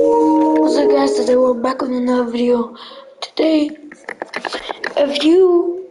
What's up guys, today we're back with another video. Today, if you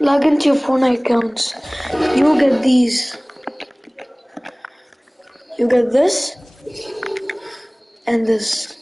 log into your Fortnite accounts, you will get these. You get this, and this.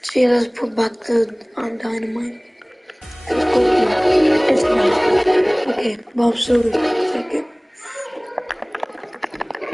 See, let's put back the um, dynamite. It's. Okay, Bob Soda. Second.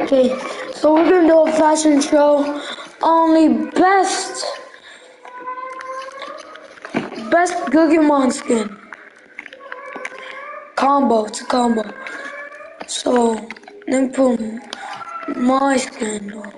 Okay, so we're gonna do a fashion show. Only best, best Googumon skin. Combo, it's a combo. So, me put my skin on.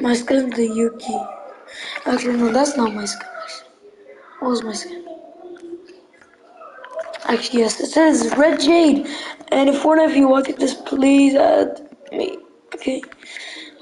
My skin the Yuki. Actually, no, that's not my skin. Was my skin? Actually, yes, it says Red Jade. And if Fortnite, if you watch this, please add me. Okay,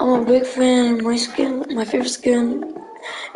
I'm a big fan of my skin, my favorite skin.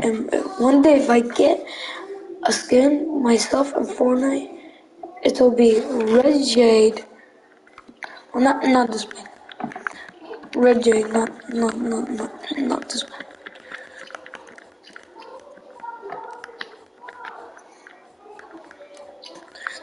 And one day, if I get a skin myself in Fortnite, it will be Red Jade. Well, not not this one. Red Jade, not not not not not this one.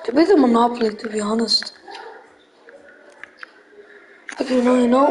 To be the Monopoly, to be honest. If you you know.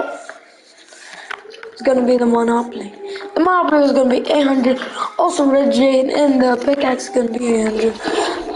It's gonna be the Monopoly. The Monopoly is gonna be 800. Also, Red Jade and the pickaxe is gonna be 800.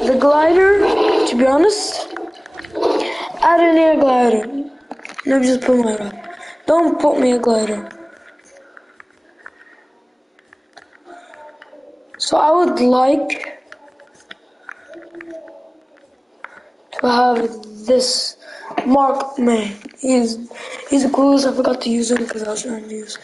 The glider, to be honest, add an air glider. Let me just put my up. Don't put me a glider. So I would like to have this Mark man. He's he's the coolest. I forgot to use him because I was trying to use.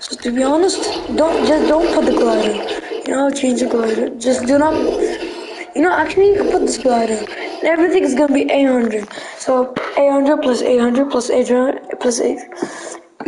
So to be honest, don't just don't put the glider. You know, change the glider. Just do not. You know, actually, you can put this glider. Everything is gonna be 800. So 800 plus 800 plus 800 plus 8.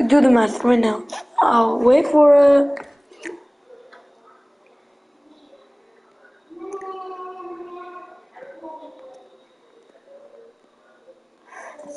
Do the math right now. I'll wait for a.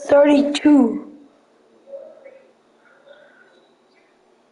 32.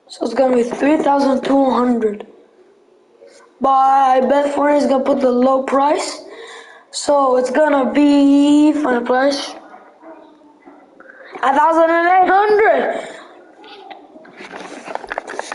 So it's gonna be 3,200. But I bet Fortnite is gonna put the low price. So it's gonna be, the price, 1,800.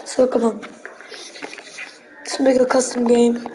So come on. Let's make a custom game.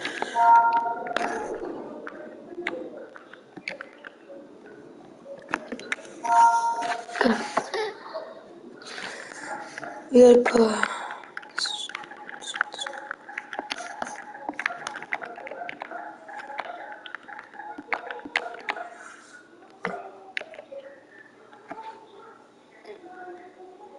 Good put.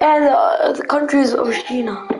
And uh, the country is Oceania.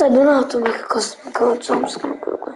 To be honest, I don't know how to make a custom code, so I'm just gonna quickly.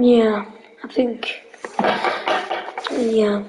Yeah, I think. Yeah.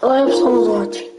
Well, I hope someone's watching.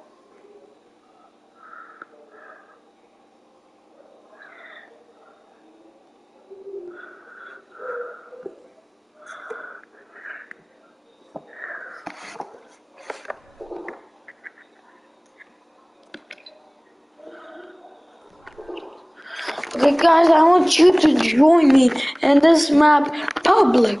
Okay, guys, I want you to join me in this map public.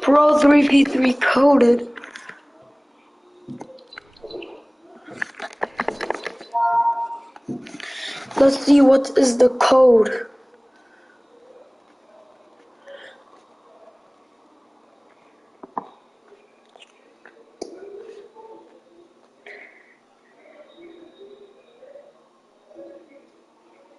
Pro 3v3 coded. Let's see what is the code.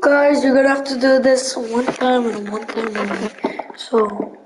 Guys, you're gonna have to do this one time and one time only. So,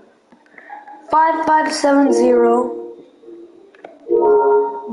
5570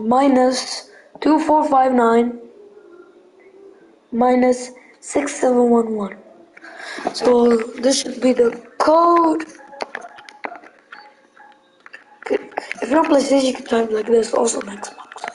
minus 2459 minus 6711. So, this should be the code. If you're on PlayStation, you can type like this, also on Xbox.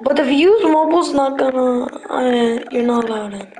But if you use mobile, it's not gonna, uh, you're not allowed in.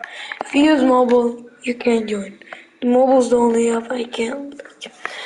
If you use mobile, you can't join. The mobile's the only app I can't.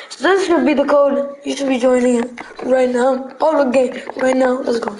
So this should be the code. You should be joining it right now. Public game right now. Let's go.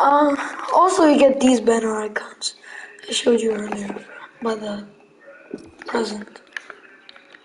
Uh, also, you get these banner icons. I showed you earlier by the present.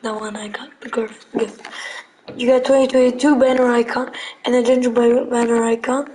That one I got, the gift. You got 2022 banner icon and the gingerbread banner icon.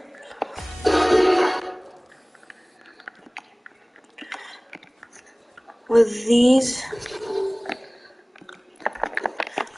With these.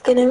Can I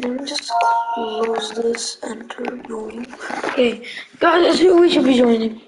let me just close this, enter room. Okay, guys, who we should be joining.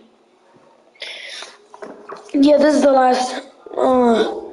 Yeah, this is the last. Uh,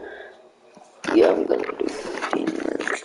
yeah, I'm gonna do 15 minutes.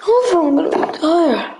Hopefully, I'm gonna retire.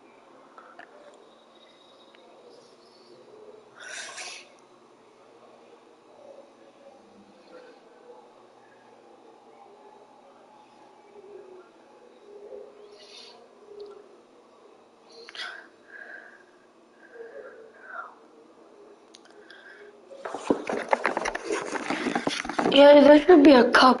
Yeah, there should be a cup.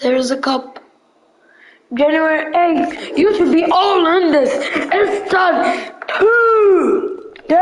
There's a cup. January 8th, you should be all in this. It's done two days.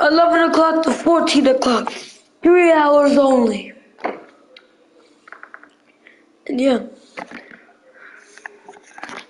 11 o'clock to 14 o'clock. Three hours only. And yeah.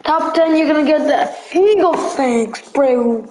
Top 10, you're gonna get the Eagle Fang spray room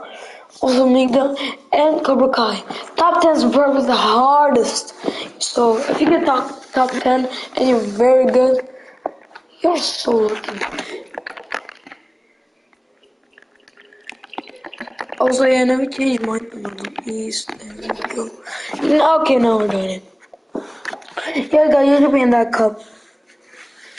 also Migda and Cobra Kai. Top 10 is probably the hardest. So if you get top, top 10 and you're very good, you're so lucky. Also, yeah, let me change mine to East. There we go. Okay, now we're doing it. Yeah, guys, you should be in that cup.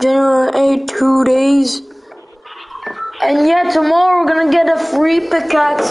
General 8, two days. And yet tomorrow we're gonna get a free pickaxe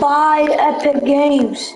by Epic Games.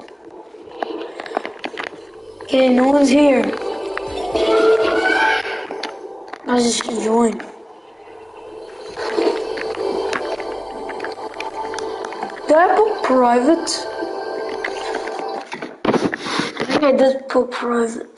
Okay, no one's here. I just join. Did I put private? I think I did put private.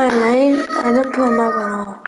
I didn't put him up at all.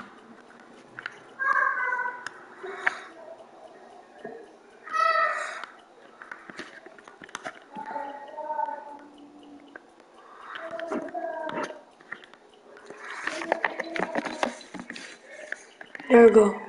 There we go.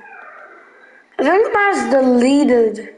I think that's deleted.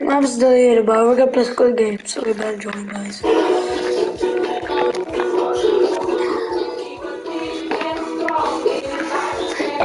Map's deleted, but we're gonna play Squid Game, so we better join, guys.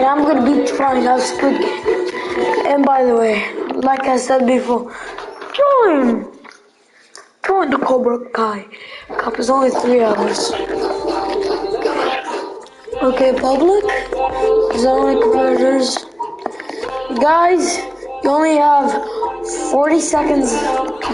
I'm gonna be trying out Squid Game. And by the way, like I said before, join, join the Cobra Kai Cup. It's only three hours. Okay, public, is that only competitors. Guys, you only have 40 seconds,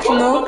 you know,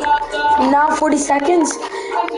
now 40 seconds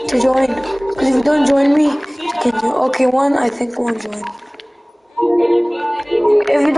to join. Because if you don't join me, you can do. Okay, one, I think one joined.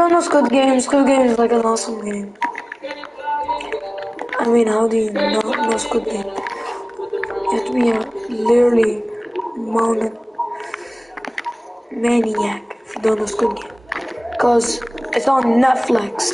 Don't know Squid Game, Squid Game is like an awesome game. I mean, how do you not know Squid Game? You have to be a literally maniac if you don't know Squid Game. Because it's on Netflix.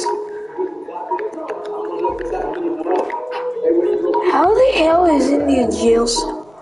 How the hell is India jail cell?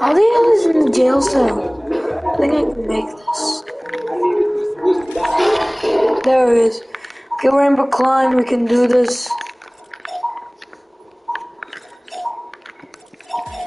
How the hell is in the jail cell? There it is. Okay, Rainbow Climb, we can do this.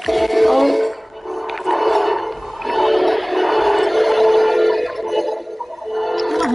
Oh, Ah,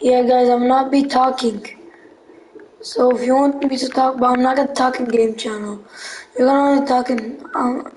yeah, guys, I'm not be talking. So if you want me to talk, but I'm not gonna talk in game channel. You're gonna only talk in. Um,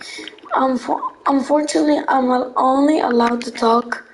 unfortunately, I'm only allowed to talk,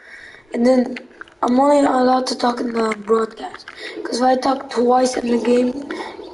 and then I'm only allowed to talk in the broadcast. Because if I talk twice in the game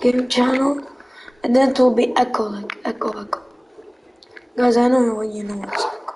game channel, and then it will be echo, like echo, echo. Guys, I don't know what you know what's echo.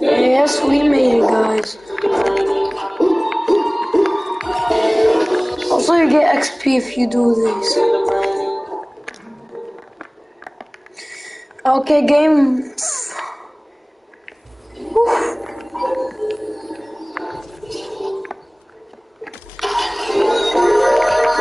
Yes, we made it, guys. You get XP if you do this. Okay, game.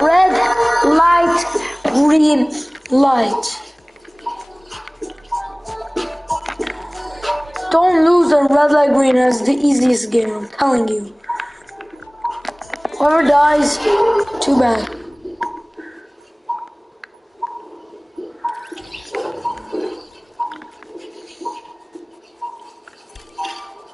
Red light, green light. Don't lose on red light green as the easiest game, I'm telling you. Whoever dies, too bad.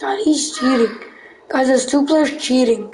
God, he's cheating. Guys, there's two players cheating.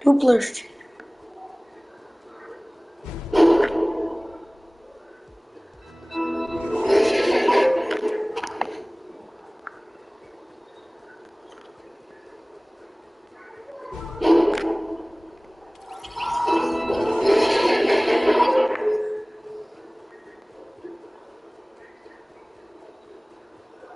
Two players cheating.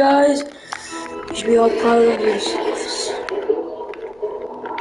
Guys. You should be all proud of yourselves.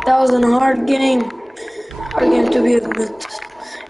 That was a hard game. Hard game to be admitted.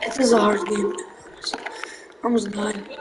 It is a hard game, to be honest.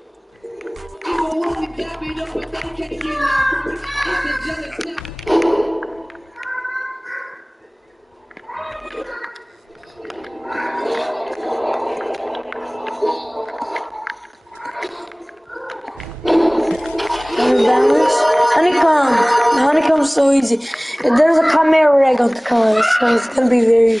Easy. There's a camera rig on the color, so it's gonna be very.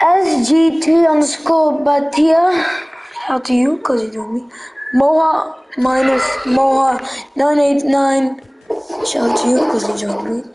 SGT underscore Batia. Shout to you, cause you know me. Moha minus Moha 989. Shout to you, cause you joined me.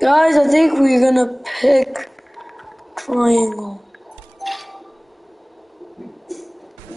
Guys, I think we're gonna pick triangle.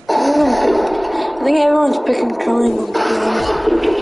I think everyone's picking triangle, to be honest.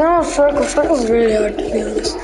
Know, circle. Circle's really hard, to be honest.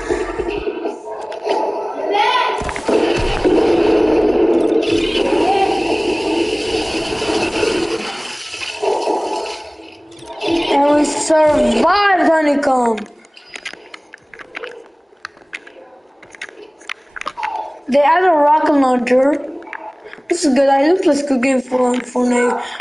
And we survived honeycomb. They added a rocket launcher. This is good. I didn't play Squid Game for for,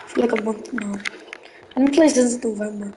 for like a month now. I didn't play since November.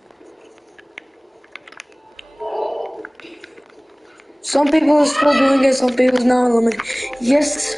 Some people are still doing it, some people now eliminated. Yes.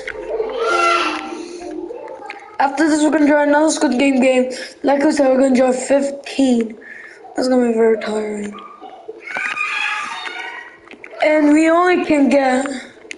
After this, we're gonna join another Squid Game game. Like I said, we're gonna join 15. That's gonna be very tiring. And we only can get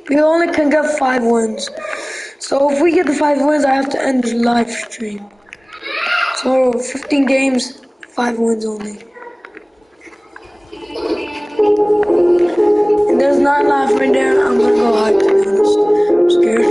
we only can get five wins. So if we get the five wins, I have to end the live stream. So 15 games, Five wins only. There's nine left right there. I'm gonna go hide to be honest. I'm scared.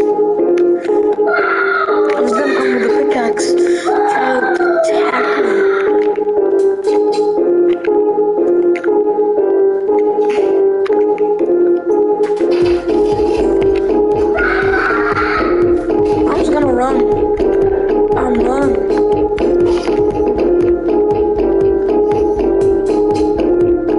I was gonna come with a pickaxe. Try to attack me.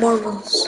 Marbles.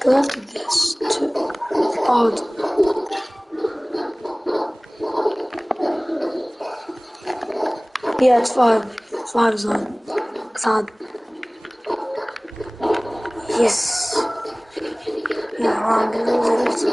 Go after this too. Oh. Yeah, it's five. Five is on. Sad. Yes. Yeah, losers.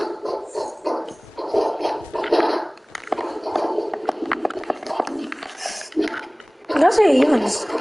That's what.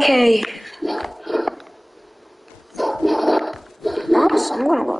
Unlucky. Nice, I'm gonna go.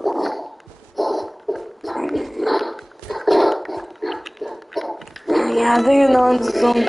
Yeah, I think no one's zone.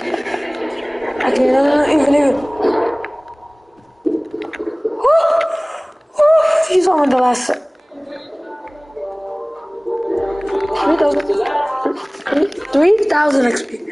I can no, no, no, even even. Woo! He's on the last. set. 3,000 3,000 XP.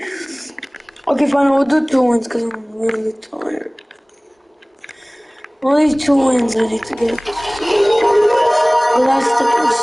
Okay, fine, we'll do two ones because I'm really. Only two wins I need to get. The last step is.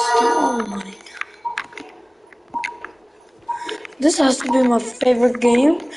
This has to be my favorite game,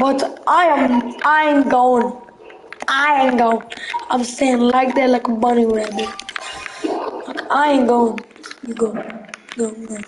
but I am, I ain't going. I ain't going. I'm staying like that like a bunny rabbit. I ain't going. You go. Go, go.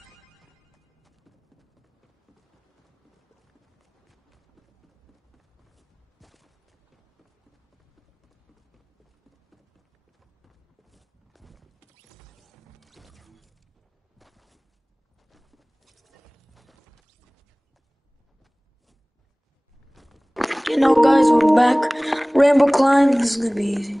You know, guys, we're back. Rainbow climb. This is gonna be easy.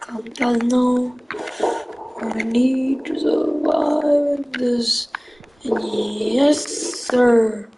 Come down now. What I need to survive this. And yes, sir.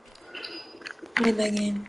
Play that game.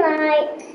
like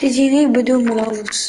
تديني بدون ملابس.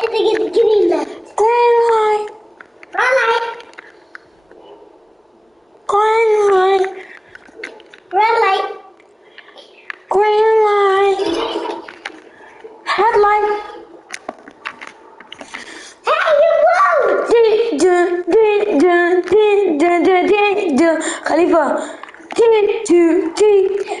fever. T two T tick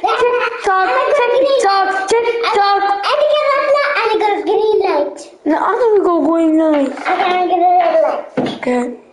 tock tick tock tick tock. I think I left that and I got a green light. No, I'm gonna go green light. Okay, I got a red light. Okay.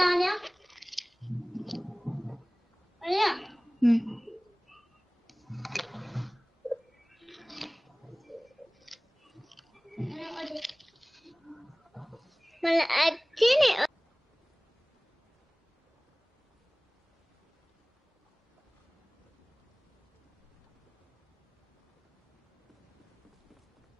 娘娘，哎呀，嗯，完了，这，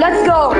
let's go.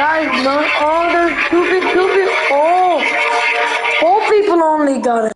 Guys, there's two people, two people. Oh, four people only got it.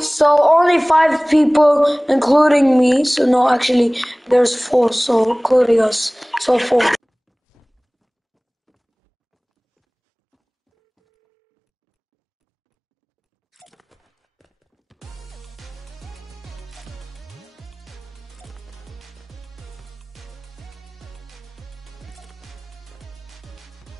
So only five people, including me. So no, actually, there's four. So including us, so four.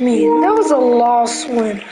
Man, that was a lost win.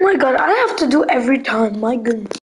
My God, I have to do every time. My goodness.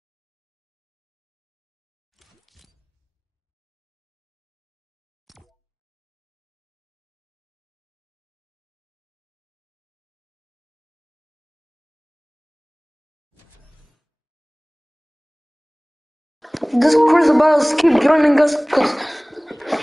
This Chris about keep joining us because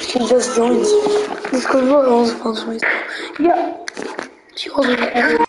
she just joins. This Chris also follows me. Yeah, she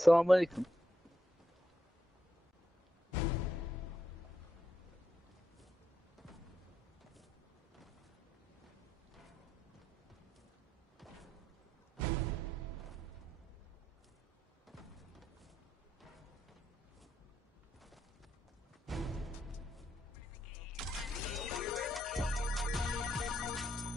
also. Selamünaleyküm.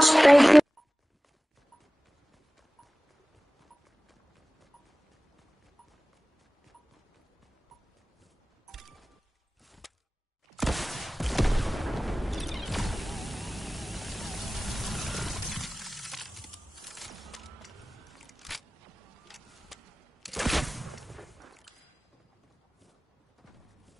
Watch, thank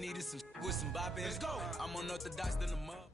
needed some with some bop in. Let's go. I'm unorthodox than a mug.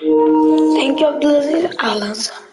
Thank you Abdulaziz. I'll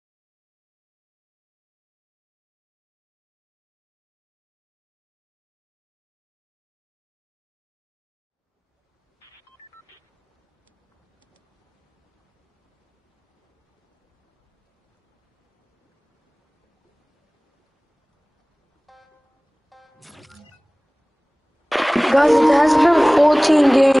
Guys, it has been 14 games.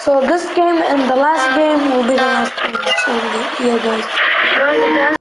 So this game and the last game will be the last game. So yeah, guys.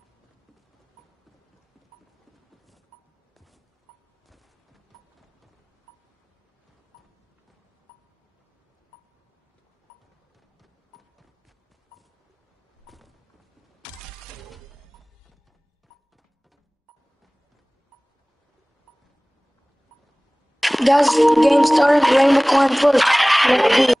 Guys, game started. Rainbow coin first.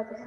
It.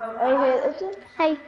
Are you here? Listen. Hey.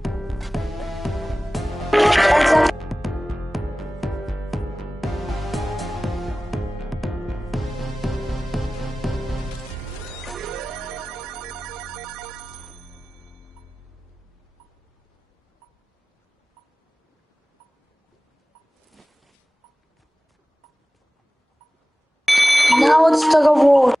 It's tug of war.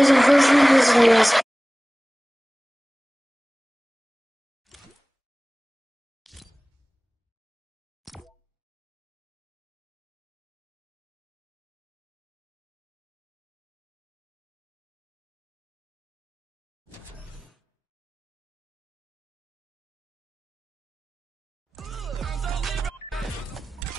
Guys, unfortunately,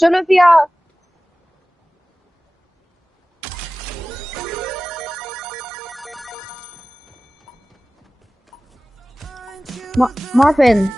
Sono via. Uh, Ma- Marvin.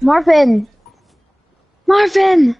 Marvin. Marvin.